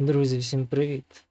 Друзі, всім привіт.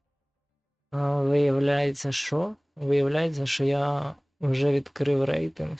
Виявляється, що? Виявляється, що я вже відкрив рейтинг.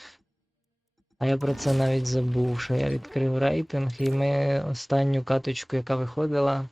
А я про це навіть забув, що я відкрив рейтинг, і ми останню каточку, яка виходила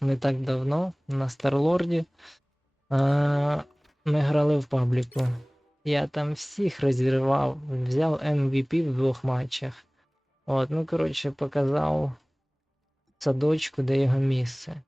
не так давно на Старлорді, ми грали в пабліку. Я там всіх розірвав, взяв MVP в двох матчах. От, ну коротше, показав садочку, де його місце.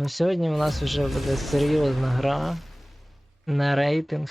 Ну, сьогодні у нас вже буде серйозна гра на рейтинг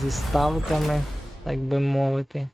зі ставками, так би мовити.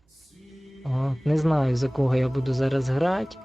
О, не знаю за кого я буду зараз грати.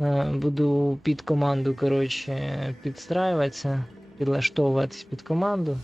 Е, Буду під команду, коротше, підстраюватися, підлаштовуватись під команду.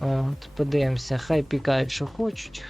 От, подивимося, хай пікають, що хочуть.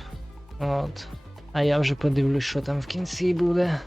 От. А я вже подивлюсь, що там в кінці буде.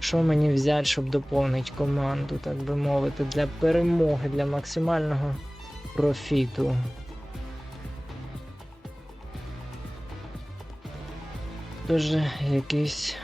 Що мені взяти, щоб доповнити команду, так би мовити, для перемоги, для максимального профіту. Тож якийсь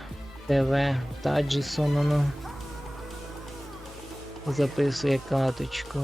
ТВ Таджісон ну, записує каточку.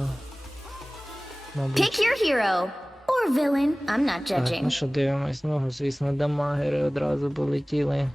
Мабуть. Pick your hero or villain. I'm not Так, ну що дивимось, ну, звісно, дамагери одразу полетіли.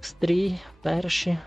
Стрій перші.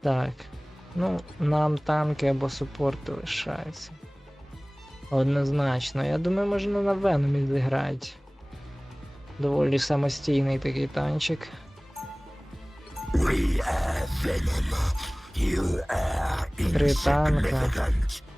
Так. Ну, нам танки або супорти лишаються. Однозначно. Я думаю, можна на Веномі зіграти. Доволі самостійний такий танчик. Три танка.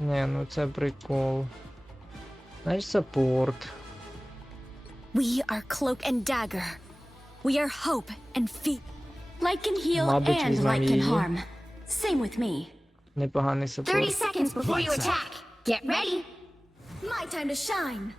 Не, ну це прикол. Значить, саппорт. We are cloak and dagger. We are hope and feet. Light can heal Мабуть, and візьмемо light can її. harm. Same with me. Непоганий 30 саппорт. seconds before you attack. Get ready. My time to shine.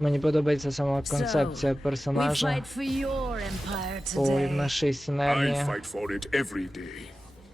Мені подобається сама концепція We персонажа. fight for your empire Ой, в today. 6 I fight for it every day.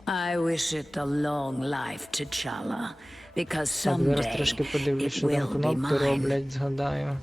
I wish it a long life to Chala, because Так, зараз someday трошки подивлюсь, it що там will be кнопки mine. роблять, згадаю.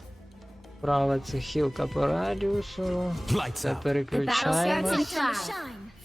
Права це хілка по радіусу. Це переключаємо.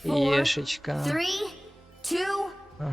Єшечка.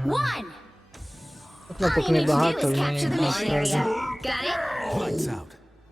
one. Кнопок do небагато, в неї насправді.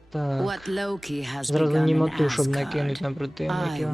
Так. Зразу німоту, щоб накинуть на противників.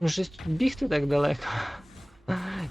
Ну щось тут бігти так далеко.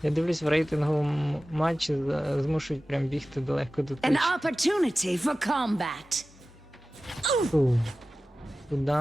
Я дивлюсь в рейтинговому матчі, змушують прям бігти далеко до точки. opportunity for combat. Фу. Куди?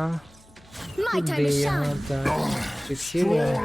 My time Куди to його shine. так? Підхилює.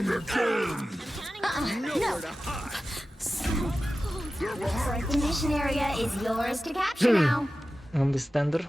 The mission area is yours to capture now. Андестендер.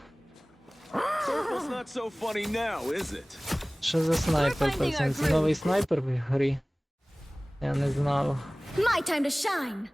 It's not so funny now, is it? Що за снайпер, finding our пацан? Це groove. новий снайпер в грі? Я не знав. My time to shine.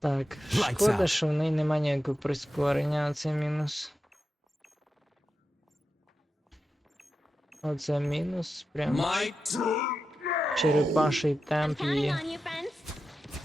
Так, шкода, що в неї немає ніякого прискорення, а це мінус. Оце мінус. Прям черепаший темп є.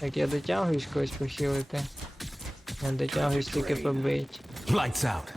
Так, я дотягуюсь когось похилити. Я дотягуюсь тільки побить. Lights out.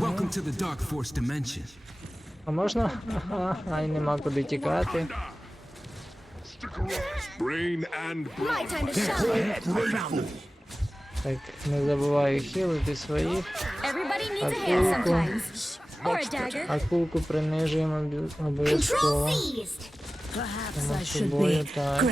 Welcome to the Dark Force dimension. А можна? Ага, ай нема куди тікати. Brain and My time to shine. Так, не забуваю хілити своїх. Everybody needs a hand Акулку. sometimes. Or a dagger. Акулку принижуємо обов'язково. Should собою, be так.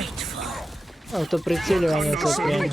Автоприцілювання це прям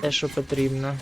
те, що потрібно.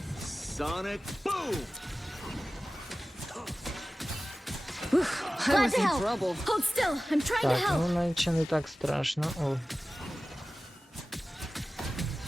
Так, ну наче не так страшно. О.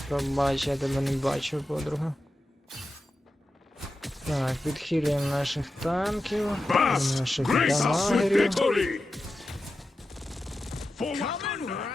Пробач, я тебе не бачив, подруга. Так, відхилюємо наших танків, наших дамагерів.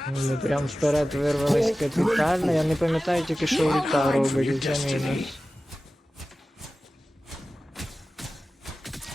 Вони прям вперед вирвались капітально. Я не пам'ятаю тільки, що ульта робить, це мінус.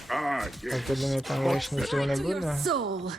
Так, я думаю, там лишнього цього не буде. Soul.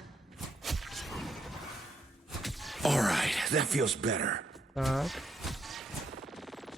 That feels better. Так.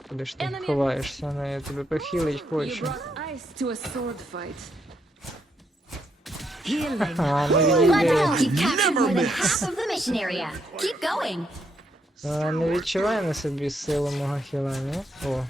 Куди ж ти ховаєшся? Ну, я тебе похилить хочу. ice to a sword fight. Healing. А, ну Не відчуває на собі силу мого хіла, ні? О,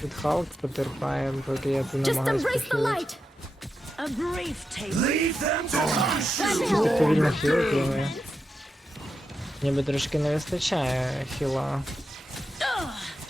тут Халк потерпає, поки я тут намагаюсь похилити. повільно. Ніби трошки не вистачає хіла.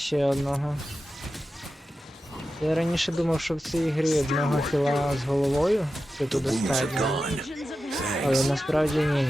Ще одного. Я раніше думав, що в цій грі одного хіла з головою типу достатньо. Але насправді ні.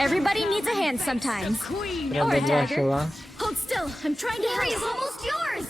Everybody needs a hand sometimes. Треба Or a два dagger. хіла. Hold still. I'm trying to Area help. is almost yours.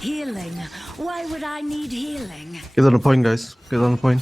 Healing. Why would I need healing? Get on the point, guys. Get on the point.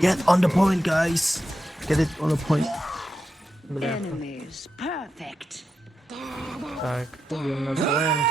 Get on the point, guys. Get it on the point. Бля, Enemies. Perfect. так, ходім на поінт.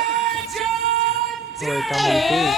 Ой, там летить.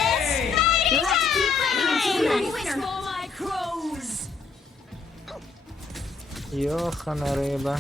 You'll have to keep fighting until you're the winner. For my crows. Йохана риба.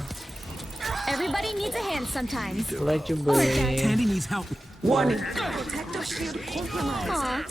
Everybody needs a hand sometimes. Ледь убий. Tandy needs help. Aw,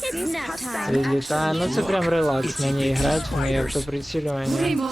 it's nap time. Відлітає. Ну це прям релакс на ній грати, в неї автоприцілювання.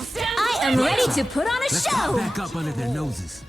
I am ready to put on a Let's show. pop back up under their noses.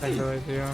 Так, давайте його.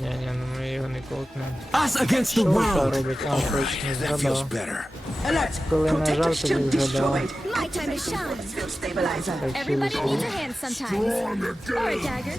Ні, ні, ну ми його не колкнемо. Us against the Що та world. робить? А, точно, згадав. better. Коли нажав, тоді згадав. My time to shine. Так, Everybody через- needs a hand sometimes. Or a dagger.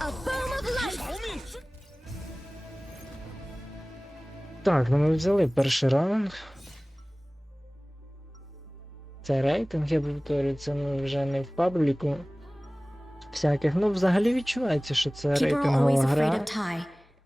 A boom of light. Так, ну ми взяли перший раунд. Це рейтинг, я повторюю, це ми вже не в пабліку. Всяких. Ну, взагалі відчувається, що це рейтингова гра.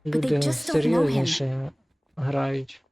Люди серйозніше грають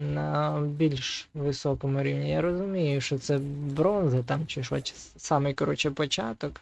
на більш високому рівні. Я розумію, що це бронза там чи що, чи самий коротше початок.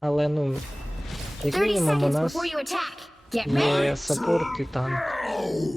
Але ну, як мінімум у нас є саппорт і танк.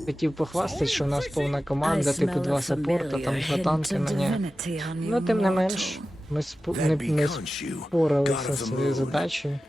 Хотів похвастати, що у нас повна команда, типу два саппорта, там два танки на ні. Ну, тим не менш, ми спо... не, не споралися зі своєю задачею.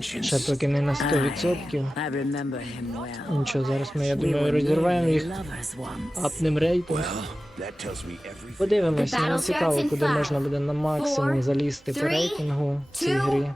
Ще поки не на 100%. I remember him well. Нічого, зараз ми, я думаю, were розірваємо їх апнем рейтинг. Подивимося, нам цікаво, куди можна буде на максимум залізти по рейтингу цій грі.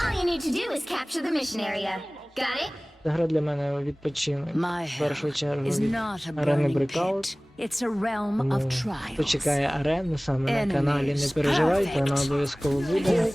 All you need to do is capture the mission area. Got it? Це гра для мене відпочинок. My В першу чергу is від арени burning Breakout. pit. It's a realm Тому хто чекає арену саме на каналі, не переживайте, вона обов'язково буде.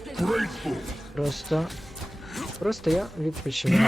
Просто. Просто я відпочиваю.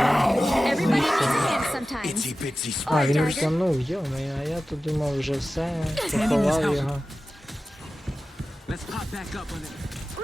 А, він ртанув, йомаю, а я тут думав вже все, поховав його.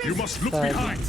You must look Так. behind.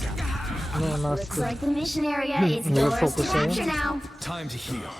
Ну, у нас Looks тут like the mission area is Ну, yours to а? capture now. Time to heal.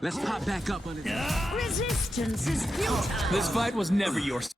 Let's pop back up under their. Resistance is futile. This fight was never yours.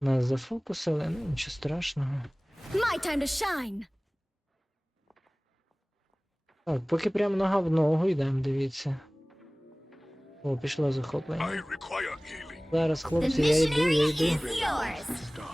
нас зафокусили, ну нічого страшного. My time to shine. Так, поки прям нога в ногу йдемо, дивіться. О, пішло захоплення. I require healing. Зараз, The хлопці, я mission йду, я area йду. is yours.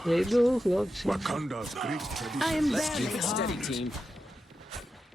Я йду, хлопці. Wakanda's great tradition. I am barely Steady, team.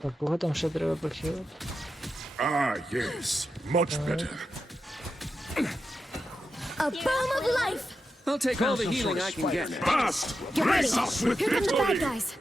Так, кого там ще треба похилити? Ah, yes. Much better. A boom of life. I'll take all the healing I can get. Fast! Get ready. Grace us with Here come the bad victory! guys.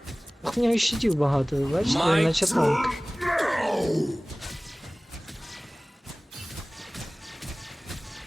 Ох, у нього і щитів багато, ви бачите, Май- він наче танк.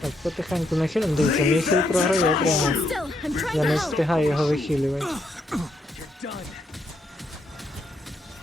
Так, потихеньку нахилим, дивіться, мій хіл програє прямо. Я не встигаю його вихилювати.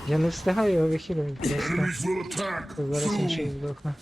Я не встигаю його вихилювати просто. Зараз він ще здохне.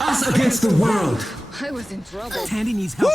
Us against the world. I was in trouble. Tandy needs help.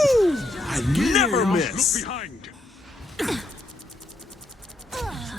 Never miss.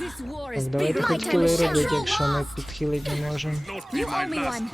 This war is big. Хоч якщо ми підхилити не можемо. You owe me one.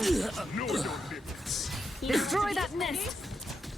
Battle after all. Know your limits. Destroy that nest.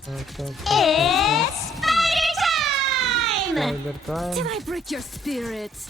Так, так, так, так, It's spider time! так. Spider Time. Did I break your spirits?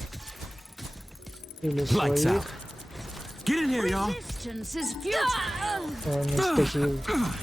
Хілю Lights своїх. out. Get in here, y'all. Resistance is futile. О, не встиг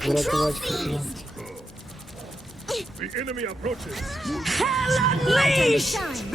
врятувати хотів. The enemy approaches. My time to shine.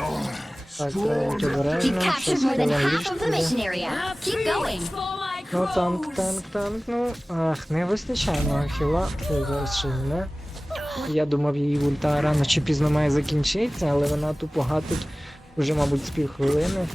Так, треба бути You've обережно. captured Щось more than half ліжко of the буде. mission area. Keep going. Ну, танк, танк, танк, ну. Ах, не вистачає мого хіла. Ой, зараз ще не. Я думав, її ульта рано чи пізно має закінчитися, але вона тупо гатить уже, мабуть, з півхвилини.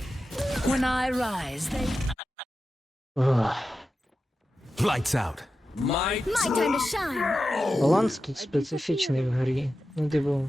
When I rise, they Lights out. My time to shine. Баланс тут специфічний в грі. Ну, типу,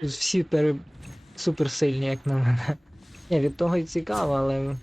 тут всі пере... суперсильні, як на мене. Ні, від того і цікаво, але.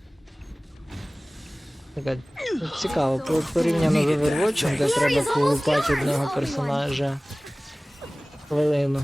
Така, цікаво, по- порівняно з Overwatch, де треба полупати одного персонажа хвилину,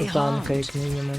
у танка, як мінімум.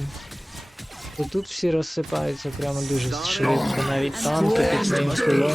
То тут всі розсипаються прямо дуже швидко, навіть танки під своїм.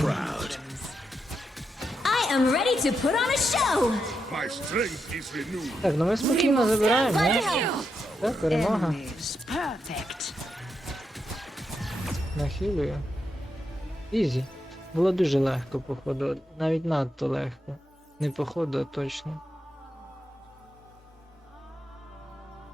I am ready to put on a show. My strength is renewed. Так, ну ми спокійно забираємо, не? Так, перемога. Perfect. Нахилюю. Ізі. Було дуже легко, походу. Навіть надто легко. Не походу, а точно.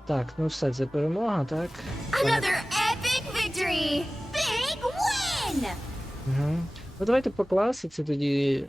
Так, ну все, це перемога, так? Another epic victory. Big win. Угу. Ну давайте по класиці тоді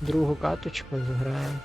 другу каточку зіграємо.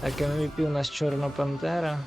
Так, MVP у нас Чорна Пантера.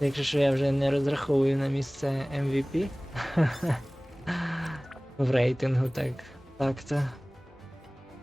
Якщо що я вже не розраховую на місце MVP. В рейтингу так. Так то.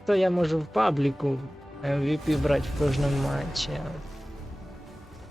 То я можу в пабліку MVP брати в кожному матчі.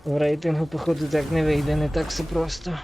В рейтингу, походу, так не вийде, не так все просто.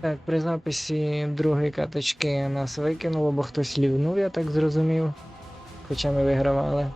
Так, при записі другої каточки нас викинуло, бо хтось лівнув, я так зрозумів. Хоча ми вигравали.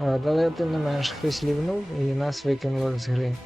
Але тим не менш хтось лівнув і нас викинуло з гри.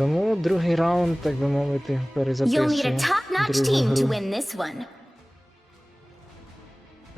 Тому другий раунд, так би мовити, You'll need a перезаписуємо. top-notch другу team to гру. win this one.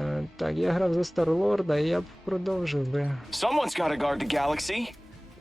Е, Так, я грав за Старлорда, і я б продовжив би, Someone's got to guard the galaxy.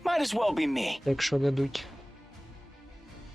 Might as well be me. якщо дадуть.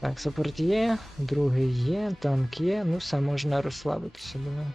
Так, саппорт є, другий є, танк є, ну все, можна розслабитися, думаю.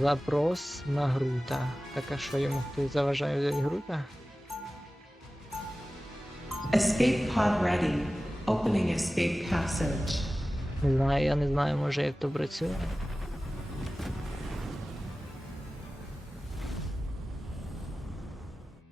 Запрос на грута. Так, а що йому хтось заважає взяти грута? Escape pod ready. Opening escape passage. Не знаю, я не знаю, може як то працює.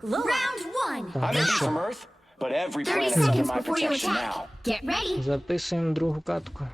Round one. Так, I ну may be що, from Earth, but every 30 planet's under seconds my before you protection attack. now. Get ready. записуємо другу катку.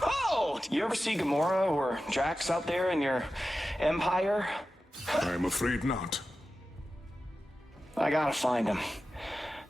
Oh, you ever see Gamora or Drax out there in your empire? I'm afraid not. I gotta find them.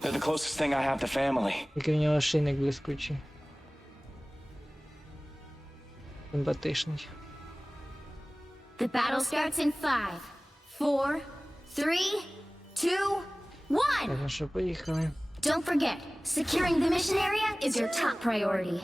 They're the closest thing I have to family. Який в нього шийник блискучий. Симпатичний. The battle starts in five, four, three, two, one. Так, ну що, поїхали. Don't forget, securing the mission area is your top priority.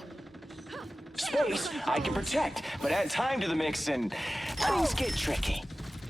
Space, I can protect, but add time to the mix and things get tricky.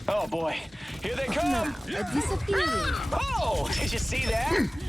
Oh boy, here they come! Oh, did you see that?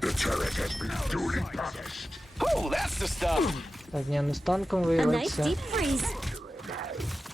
The turret has been duly punished. Oh, that's the stuff! Так, ні, ну з танком A nice виявиться. deep freeze.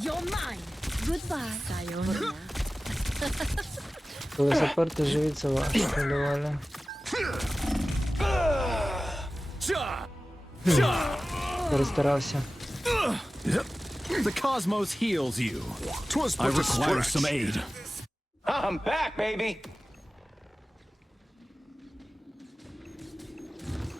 You're mine. Goodbye. Sayonara. Коли саппорти живі, це важко доволі. Перестарався. The cosmos heals you. Twas I but a require scratch. some aid. I'm back, baby!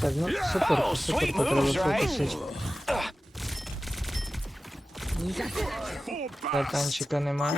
Tak, no super, oh, super to teraz right? Ale tam cieka nemá.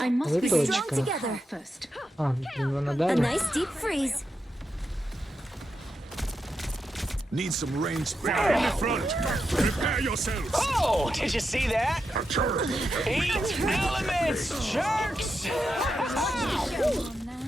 I must be strong together first. A, nice deep freeze. Need some range. Fire in the front. Prepare yourselves. Oh, did you see that? Eight elements, jerks.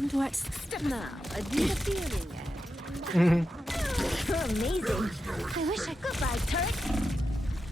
And what's now? A deep feeling. You're amazing. I wish I could fly turret.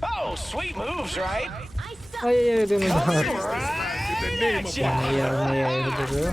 Oh, sweet moves, right? I suck. Ай-яй, один удар. Right at ya. Не я, не я його добив.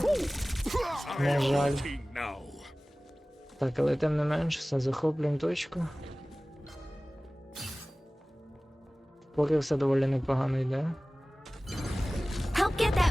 На жаль. King now. Так, але тим не менш, все, захоплюємо точку. Поки все доволі непогано йде.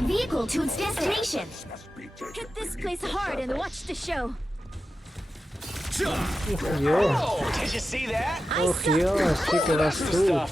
Help get that vehicle to its destination. Hit this place hard and watch the show. Йо, Oh, did you see that? ох йо, скільки вас тут. Stuff.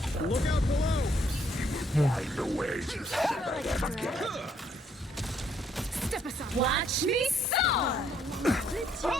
Watch me soar!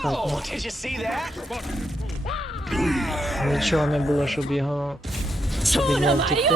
Oh, did you see that? Нічого не було, щоб його щоб від нього втекти.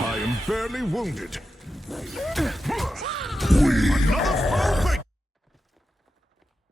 I am barely wounded.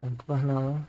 Так, погнали.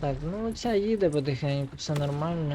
Так, ну ця їде потихеньку, все нормально.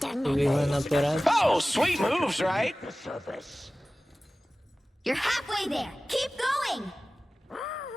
Побігли наперед. Oh, sweet moves, right? You're halfway there. Keep going.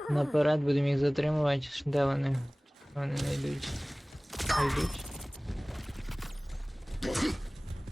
Наперед будемо їх затримувати. Де вони? Вони не йдуть. Не йдуть.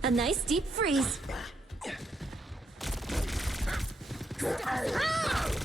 A nice deep freeze.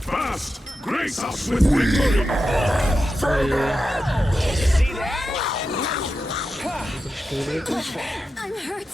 Fast! Grace us with victory! Ой-ой. See that? Трішки відвикли. I'm hurt.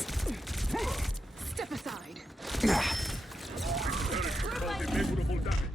Very favorable damage.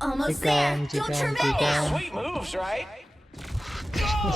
Almost there. Тікаємо, Don't тікаємо, turn back. тікаємо. Sweet moves, right?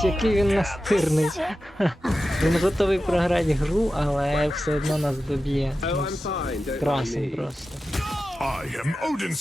Який він настирний. Він готовий програти гру, але все одно нас доб'є. Красень просто.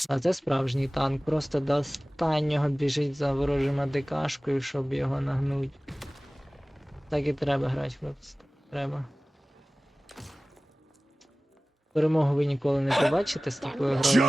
А це справжній танк, просто до останнього біжить за ворожим АДКшкою, щоб його нагнуть. Так і треба грати, хлопці. Треба. Перемогу ви ніколи не побачите з такою грою,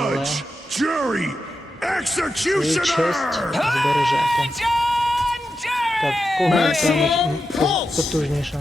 але свою честь збережете. Так, кого по- потужніша?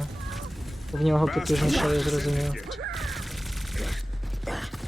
В нього потужніша, я зрозумів.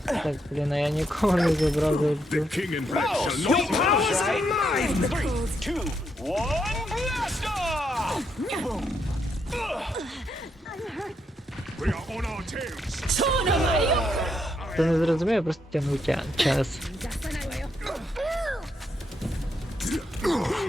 Так, блін, а я нікого не забрав за ульту. King in black Oh, shall sweet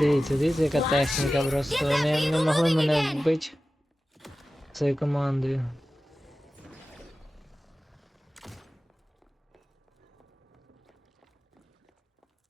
Дивіться, дивіться, яка техніка просто. Вони не могли мене вбити цією командою.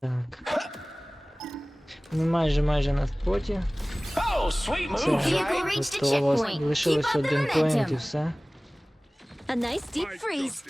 Так. Ми майже майже на споті. Oh, Лишилось один поінт і все. A nice deep freeze.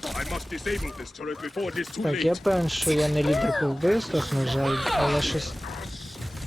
Justice is swift. I must disable this turret before it is too Так, я певен, що я не лідер по вбивствах, на жаль, але щось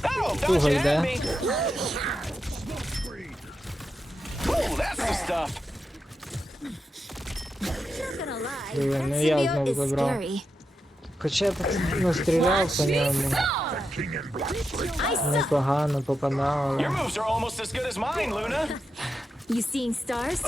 Oh, Туго йде. Диви, ну я знову забрав. Хоча я так ну, стріляв по ньому. Непогано попадав. Your moves are almost as good as mine, Luna. You seeing stars?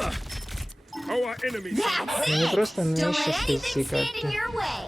Мені просто не Don't let щастить цій anything stand in карті. your way.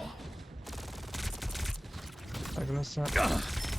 Так, ну.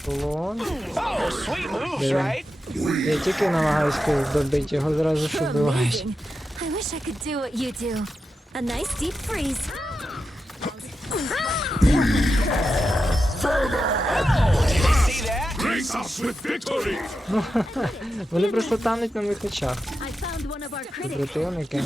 Oh, Yeah. right? Я тільки намагаюсь когось добити, його зразу ж убивають. Amazing. I wish I could do what you do. A nice deep freeze. See that? us with victory! Вони просто тануть на моїх очах. Critics. Противники.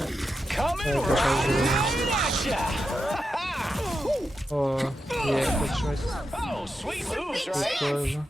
О, є тут щось Oh, схоже.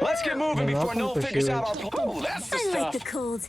Let's get moving Ну, before Noel figures out our. Ooh, that's the stuff. I like the cold.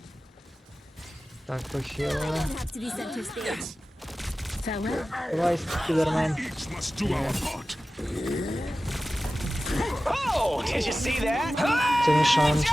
Так. Farewell. Давай, спідермен. Each must do our part. Oh, did you see that? Це не шанс.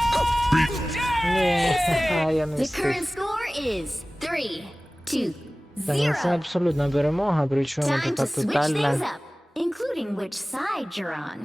Ні, я не The встиг. current score is three, two, Так, ну це zero. абсолютна перемога, причому Time to така switch things тотальна. up, including which side you're on.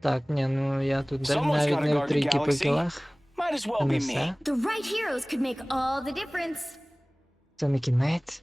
Так, ні, ну я тут Someone's навіть не guard в the трійки по galaxy. кілах. Might as well Та не be все. me. The right heroes could make all the difference. Це не кінець.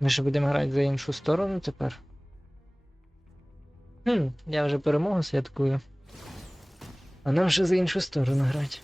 Ми ще будемо грати за іншу сторону тепер. Хм, я вже перемогу святкую. А нам ще за іншу сторону грати.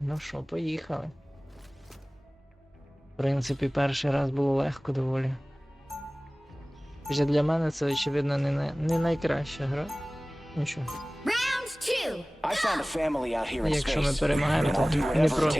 Ну що, поїхали. В принципі, перший раз було легко доволі. Хоча для мене це, очевидно, не, най- не найкраща гра. Нічого. Round two. I found a family out here in Якщо ми space. перемагаємо, And то I'll do не whatever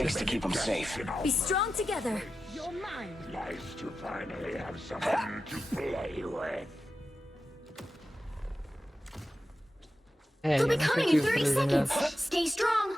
Ей, They'll be coming in хотів 30 seconds. Stay strong.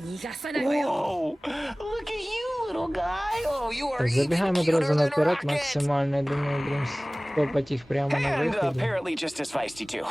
Whoa! Look at you, little guy. Oh, you are забігаємо cuter одразу than наперед Rocket. максимально, я думаю, блін, стопать їх прямо на And виході. apparently just as feisty too.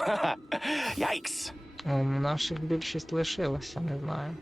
Yikes. У наших більшість лишилася, не знаю.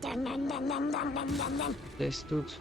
Десь тут.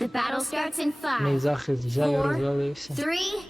The battle starts in Мій five, захист взяв і розвалився. three,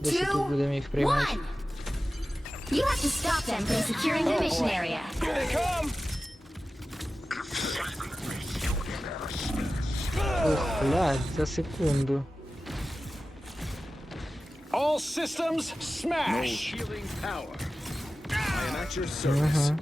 Десь тут two, будемо їх приймати. one. You have to stop them from securing the mission area. Here they come. Ох, блядь, за секунду. All systems smash. healing power. I am at your service. Ага.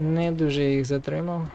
Не дуже їх затримав.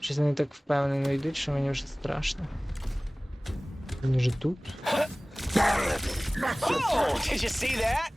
Щось вони так впевнено йдуть, що мені вже страшно. Він вже тут. Oh, did you see that?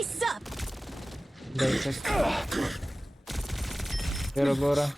Ice up. Дай так. Перебора.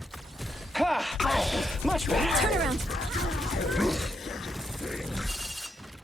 Much better. Turn around.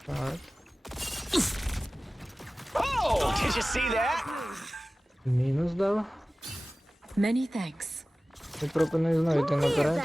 Так. Oh, did you see that? Мінус дав. Many thanks. І пропоную знову йти наперед.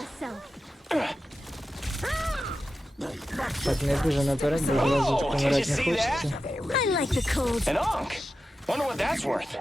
Так, не дуже наперед, бо зразу Oh, помирати не did you see хочеться. I like the cold. An Ankh. Wonder what that's worth.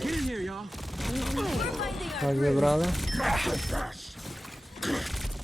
Get in here, y'all. Так, забрали.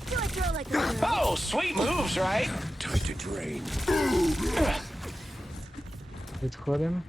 Do I throw like a Oh, sweet moves, right? Time to drain. Відходимо.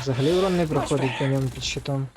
Взагалі урон не проходить по ньому під щитом.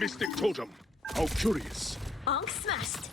Mystic totem. How curious. Onk smashed.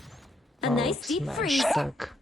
A О, nice deep смеш, freeze. Так.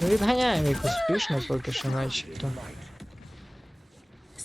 Ну, відганяємо їх успішно поки що начебто.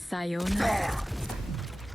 Sayonara.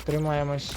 Тримаємось.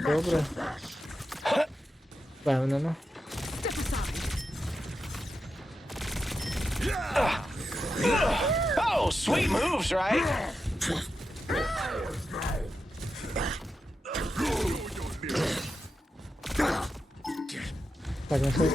Добре. Впевнено. Oh, sweet moves, right? Так, нехай.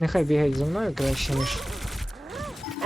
Нехай бігають за мною краще, ніж.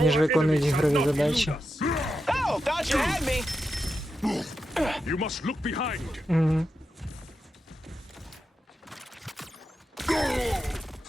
Ніж виконують ігрові задачі. Oh, thought you had me. You must look behind. Угу.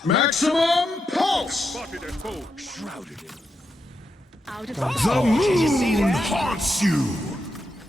Maximum pulse. Spotted a foe. Shrouded in. Oh, did you see that? Haunts you.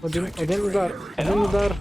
Один, один удар, один удар,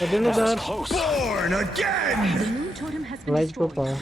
один удар. Ледь попав.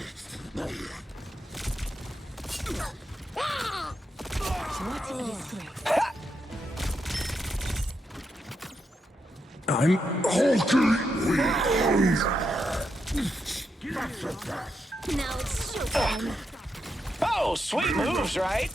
I'm hulking. Now it's showtime. Oh, sweet moves, right?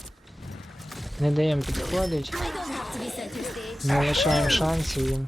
Не даємо підходить. I don't have to be center stage. Не лишаємо шансів їм.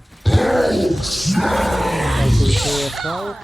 Культує Халк.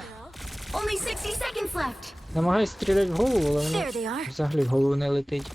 Only 60 seconds left. Намагаюсь стріляти в голову, але are. взагалі в голову не летить.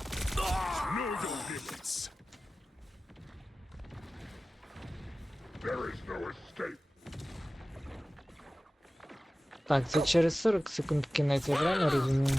Так, це через 40 секунд кінець, я правильно розумію?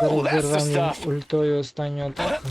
Зараз stuff. ультою останню атаку.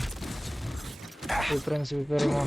І, в принципі, перемога.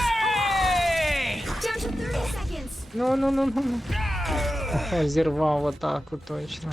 Yay! Down to 30 seconds. Ну, ну, ну, ну, ну. О, Зірвав атаку точно.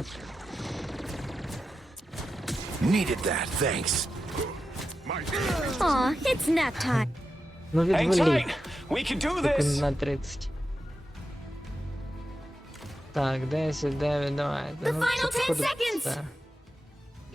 Needed that, thanks. My Aw, it's nap time. Ну, Hang відволік. tight. We can do Секунд this. на 30. Так, 10, 9, давайте. The Ну, final це 10 походу seconds. все.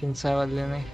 Кінцева для них.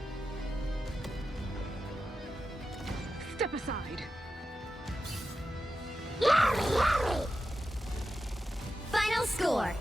Score.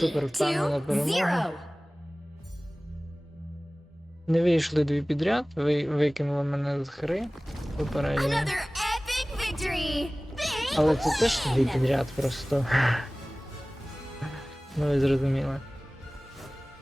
Супер впевнена перемога. Не вийшли дві підряд, ви, викинули мене з гри попередньо. Another epic victory! Але це теж дві підряд просто. Ну ви зрозуміли.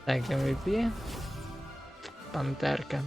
Так, MVP. Пантерка.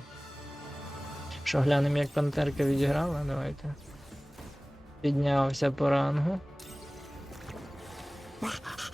Що глянемо, як пантерка відіграла, давайте. Піднявся по рангу.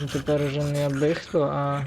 Ну, Тепер уже не аби хто, а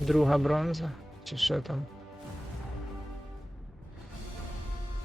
друга бронза. Чи що там?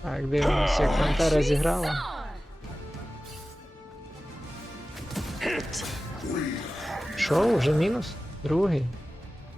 Так, дивимося, як пантера зіграла. Що, вже мінус? Другий.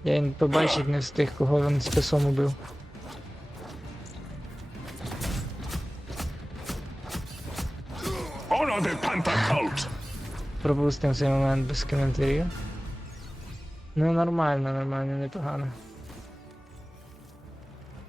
Я й побачить не встиг, кого він списом убив. Honor the Panther cult. Пропустимо цей момент без коментарів. Ну нормально, нормально, непогано.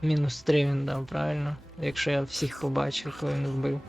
Мінус 3 він дав, правильно? Якщо я всіх побачив, коли він вбив.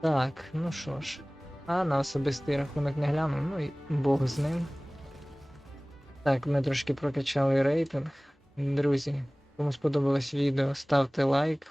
Так, ну що ж. А на особистий рахунок не глянув, ну і Бог з ним. Так, ми трошки прокачали рейтинг. Друзі, кому сподобалось відео, ставте лайк.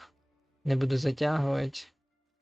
Не буду затягувати.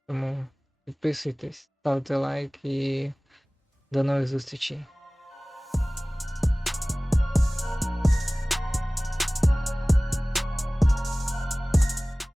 Тому підписуйтесь, ставте лайк і до нових зустрічей.